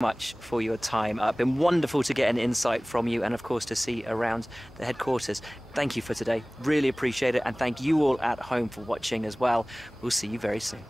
much for your time. Uh, been wonderful to get an insight from you and, of course, to see around the headquarters. Thank you for today. Really appreciate it. And thank you all at home for watching as well. We'll see you very soon.